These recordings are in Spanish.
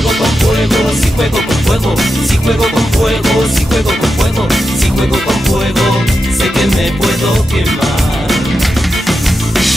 juego con fuego, si juego con fuego, si juego con fuego, si juego con fuego, si juego con fuego, sé que me puedo quemar.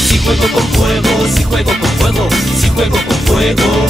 Si juego con fuego, si juego con fuego, si juego con fuego,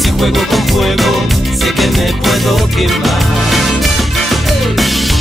si juego con fuego, sé que me puedo quemar. Hey,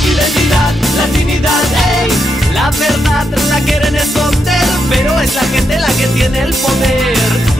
identidad, latinidad, hey, la verdad la quieren esconder, pero es la gente la que tiene el poder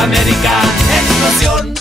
Sudamérica, explosión.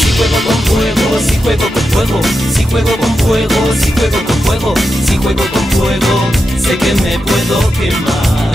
Si juego con fuego, si juego con fuego, si juego con fuego, si juego con fuego, si juego con fuego, sé que me puedo quemar.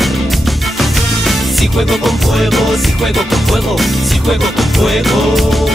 Si juego con fuego, si juego con fuego, si juego con fuego,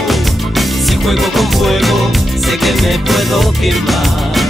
si juego con fuego, sé que me puedo quemar.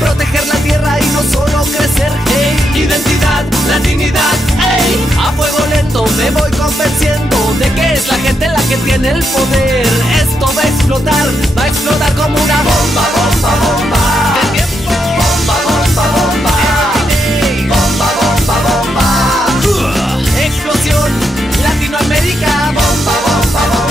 Proteger la tierra y no solo crecer. Hey, identidad, latinidad, ey. A fuego lento me voy convenciendo de que es la gente la que tiene el poder.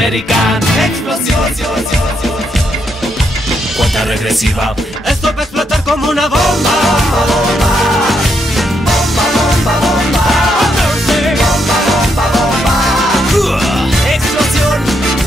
Explosión. Cuenta regresiva. Esto va a explotar como una bomba. Bomba, bomba Bomba, bomba, bomba Bomba, bomba, bomba Explosión.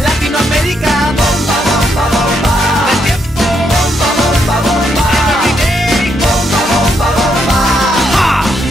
Latinoamérica. Bomba, bomba, bomba. El tiempo. Bomba, bomba, bomba. Bomba, bomba, bomba.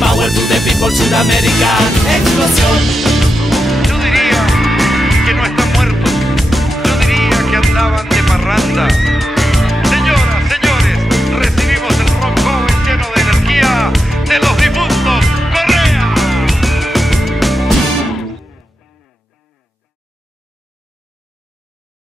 Power to the people Sudamérica. Explosión.